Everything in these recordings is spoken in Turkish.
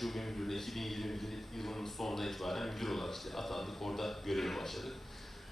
Şube Müdürlüğü 2021 yılının sonunda itibaren müdür olarak işte atandık. Orada göreve başladık.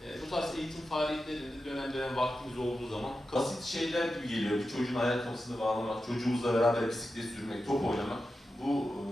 E, bu tarz eğitim faaliyetlerinde dönem dönem vaktimiz olduğu zaman Basit şeyler gibi geliyor. Bir çocuğun ayakkabısını bağlamak, çocuğumuzla beraber bisiklet sürmek, top oynamak. Bu e,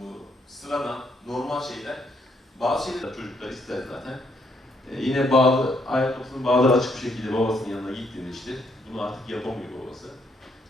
sıradan, normal şeyler. Bazı şeyler çocuklar ister zaten. E, yine bağlı, ayakkabısının bağlı açık bir şekilde babasının yanına gittiğinde işte bunu artık yapamıyor babası.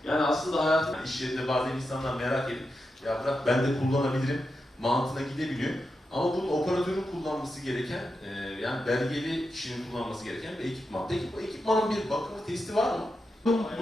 Yani aslında hayatın iş yerinde bazen insanlar merak edip ya bırak ben de kullanabilirim mantığına gidebiliyor. Ama bunun operatörün kullanması gereken, e, yani belgeli kişinin kullanması gereken bir ekipman. Peki bu ekipmanın bir bakımı testi var mı?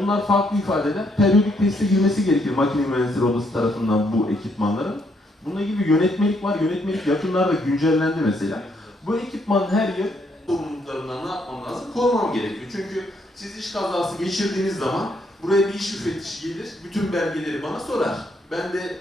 Bunlar farklı ifadeler. Periyodik teste girmesi gerekir makine mühendisleri odası tarafından bu ekipmanların. Bununla gibi yönetmelik var. Yönetmelik yakınlarda güncellendi mesela. Bu ekipman her yıl sorumluluklarından ne yapmam lazım? Korumam gerekiyor. Çünkü siz iş kazası geçirdiğiniz zaman buraya bir iş müfettişi gelir, bütün belgeleri bana sorar. Ben de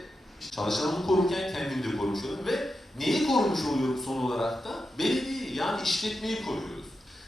çalışanımı korurken kendimi de korumuş oluyorum ve neyi korumuş oluyorum son olarak da? Belediyeyi yani işletmeyi koruyoruz.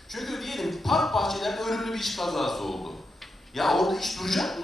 Çünkü diyelim park bahçelerde ölümlü bir iş kazası oldu. Ya orada iş duracak mı?